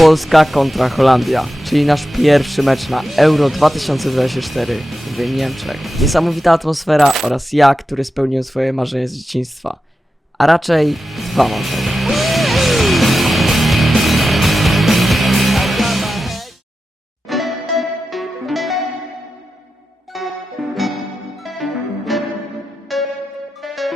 Polska kontra Holandia, czyli nasz pierwszy mecz na Euro 2024 w Niemczech. Niesamowita atmosfera oraz ja, który spełniłem swoje marzenie z dzieciństwa. A raczej dwa marzenia.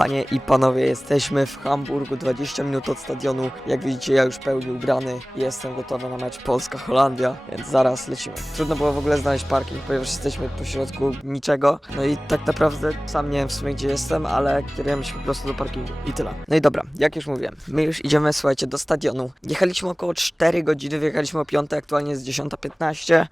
Panie i panowie, jesteśmy w Hamburgu, 20 minut od stadionu. Jak widzicie, ja już pełni ubrany. Jestem gotowy na mecz Polska-Holandia, więc zaraz lecimy. Trudno było w ogóle znaleźć parking, ponieważ jesteśmy pośrodku niczego. No i tak naprawdę sam nie wiem w sumie gdzie jestem, ale kierujemy się po prostu do parkingu. I tyle. No i dobra, jak już mówiłem, my już idziemy, słuchajcie, do stadionu. Jechaliśmy około 4 godziny, wyjechaliśmy o 5, aktualnie jest 10.15.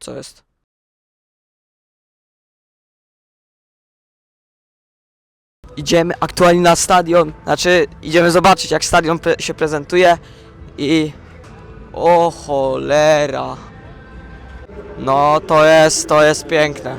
Co jest? Idziemy aktualnie na stadion, znaczy idziemy zobaczyć jak stadion pre się prezentuje i o cholera. No to jest, to jest piękne.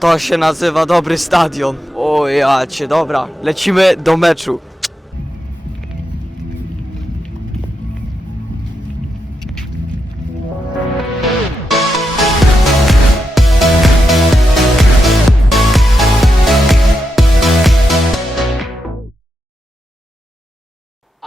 To się nazywa dobry stadion. O ja cię, dobra, lecimy do meczu.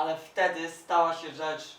Ale wtedy stała się rzecz,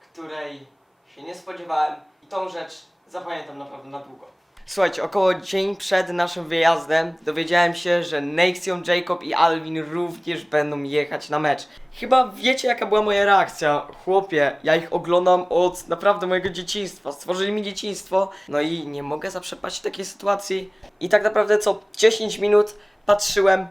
której się nie spodziewałem i tą rzecz zapamiętam naprawdę na długo. Słuchajcie, około dzień przed naszym wyjazdem dowiedziałem się, że Nexion, Jacob i Alvin również będą jechać na mecz. Chyba wiecie jaka była moja reakcja. Chłopie, ja ich oglądam od naprawdę mojego dzieciństwa. Stworzyli mi dzieciństwo, no i nie mogę zaprzepaść takiej sytuacji. I tak naprawdę co 10 minut patrzyłem,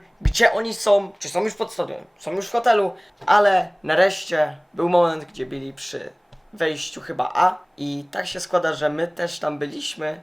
gdzie oni są, czy są już pod stadionem, są już w hotelu, ale nareszcie był moment, gdzie byli przy wejściu chyba A i tak się składa, że my też tam byliśmy.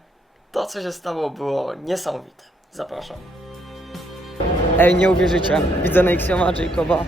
To, co się stało, było niesamowite. Zapraszam. Ej, nie uwierzycie, widzę Nexioma, Jacoba,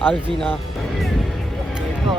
Alwina. No,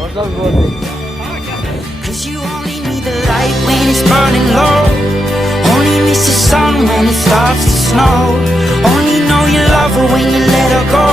można by było... Cause you only need the light when it's burning low. Only miss the sun when it starts to snow. Only know you love her when you let her go.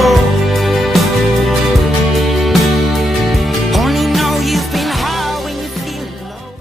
Only know you've been high when you're feeling low.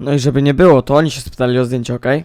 No i żeby nie było, to oni się spytali o zdjęcie, okej?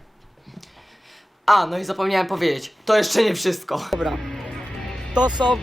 A, no i zapomniałem powiedzieć, to jeszcze nie wszystko. Dobra. To są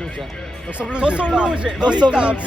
ludzie. To są ludzie. To są ludzie. To są witam, ludzie.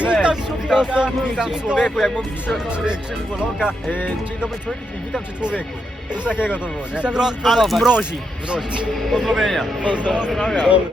Witam To człowieka. Witam człowieku, jak mówi. E, Dzień dobry człowieku i witam cię człowieku. Coś takiego to było, nie? Ale mrozi. Mrozi. Pozdrowienia. Pozdrawiam.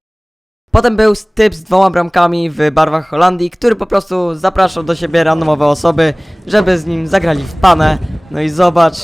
Potem był typ z dwoma bramkami w barwach Holandii, który po prostu zapraszał do siebie randomowe osoby, żeby z nim zagrali w panę. No i zobacz,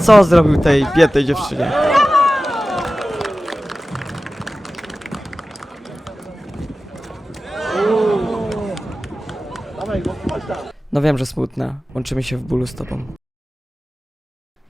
co zrobił tej biednej dziewczynie. No wiem, że smutne. Łączymy się w bólu z tobą.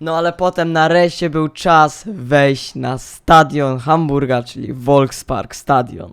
No ale potem nareszcie był czas wejść na stadion Hamburga, czyli Volkspark Stadion.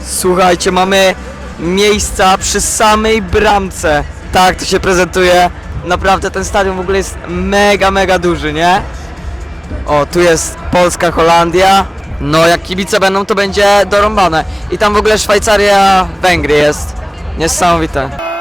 Słuchajcie, mamy miejsca przy samej bramce. Tak to się prezentuje. Naprawdę ten stadion w ogóle jest mega, mega duży, nie? O, tu jest Polska, Holandia. No, jak kibice będą, to będzie dorąbane. I tam w ogóle Szwajcaria, Węgry jest. Niesamowite. Ale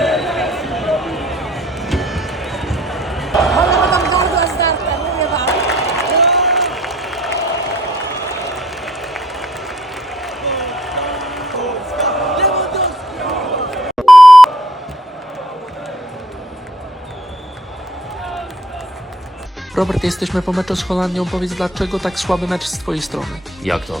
Robert, jesteśmy po meczu z Holandią. Powiedz, dlaczego tak słaby mecz z twojej strony? Jak to?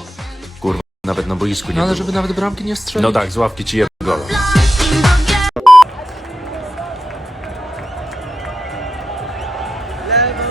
Kurwa, nawet na boisku nie No ale było. żeby nawet bramki nie strzelić. No tak, z ławki ci jeb gola. Lewo.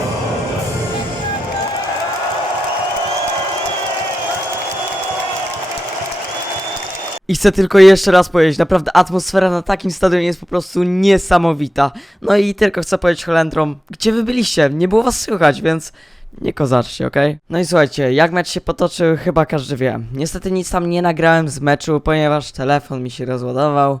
I chcę tylko jeszcze raz powiedzieć, naprawdę atmosfera na takim stadionie jest po prostu niesamowita. No i tylko chcę powiedzieć Holendrom, gdzie wy byliście? Nie było was słychać, więc nie kozaczcie, okej? No i słuchajcie, jak mecz się potoczył, chyba każdy wie. Niestety nic tam nie nagrałem z meczu, ponieważ telefon mi się rozładował.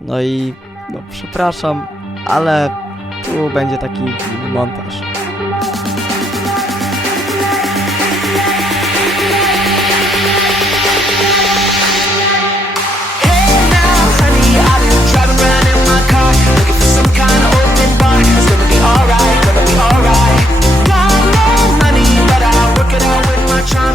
No i, no przepraszam, ale tu będzie taki montaż.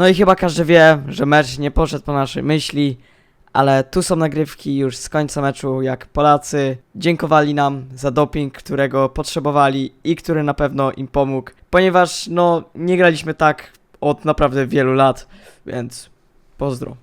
No i chyba każdy wie, że mecz nie poszedł po naszej myśli, ale tu są nagrywki już z końca meczu, jak Polacy dziękowali nam za doping, którego potrzebowali i który na pewno im pomógł, ponieważ no nie graliśmy tak od naprawdę wielu lat, więc pozdro.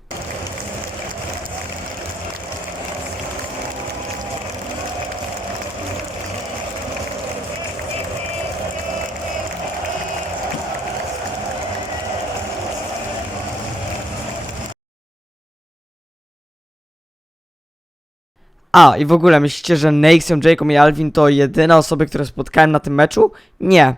A, i w ogóle myślicie, że Nexion, Jacob i Alvin to jedyne osoby, które spotkałem na tym meczu? Nie.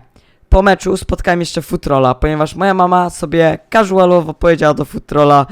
Po meczu spotkałem jeszcze Futrola, ponieważ moja mama sobie casualowo powiedziała do Futrola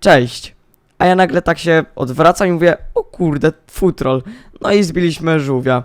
Cześć. A ja nagle tak się odwracam i mówię O kurde, Futrol. No i zbiliśmy żółwia.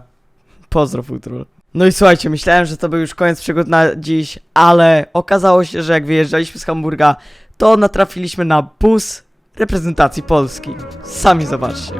Pozdro Futrol. No i słuchajcie, myślałem, że to był już koniec przygód na dziś, ale okazało się, że jak wyjeżdżaliśmy z Hamburga, to natrafiliśmy na bus reprezentacji Polski. Sami zobaczcie.